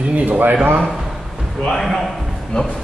You need a light on? Well, I know. Nope.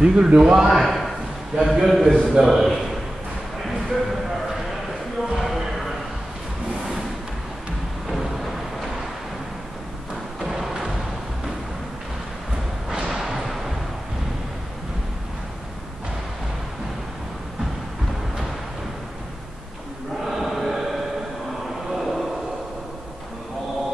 Neither do I. Got good visibility.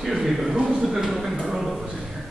Excuse me, but who's the good looking girl that was in here?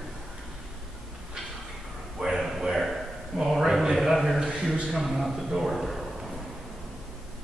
Where, where? Well, right when they got here, she was coming out the door.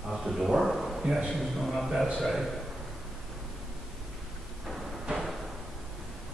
Out the door? Yeah, she was going up that side.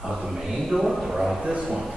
Out the main door or out this one?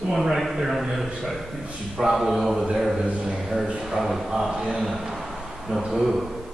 The one right there on the other side, know. She's probably over there visiting her. She probably popped in. No clue.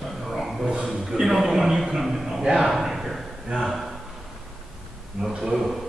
Not in the wrong Well, door. she's good. You know, the one you come in on. Yeah. Right. Yeah. No clue.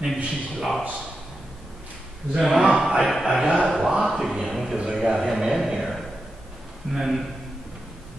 Maybe she's lost. Well, that I, I got it locked again because I got him in here. And then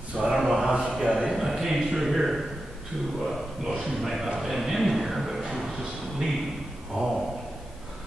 So I don't know how she got in. I came through here to, uh, well, she might not have been in here, but she was just leaving. Oh.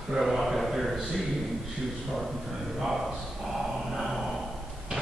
But I walked out there to see, and she was parked in front of the office. Oh, no.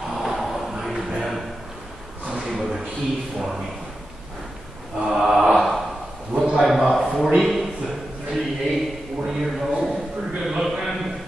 Oh, it might have been something with a key for me. Uh, looks like about 40, 38, 40 years old. Pretty good looking.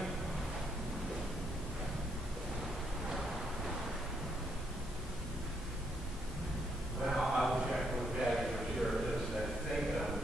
Well, I will check with Patty for sure, just I think I'm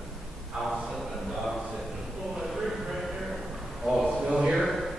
house sitting and dog sitting. Oh, that rig right there. Oh, it's still here?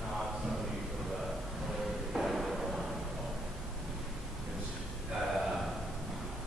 No, it's somebody from the. It's, uh,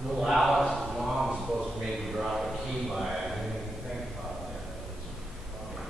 Little Alice's mom was supposed to maybe drop a key by, I didn't even think about that. but it's probably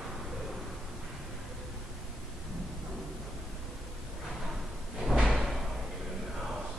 too in the house.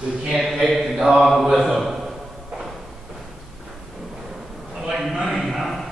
They can't take the dog with them. I like money, huh?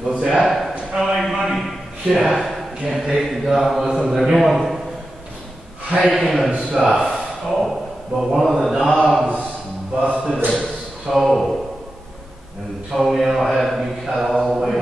What's that? I like money. Yeah, can't take the dog with them. They're going hiking and stuff. Oh, But one of the dogs busted its toe. And the toenail had to be cut all the way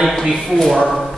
night before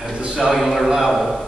at the cellular level.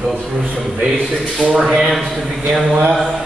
Go through some basic forehands to begin with.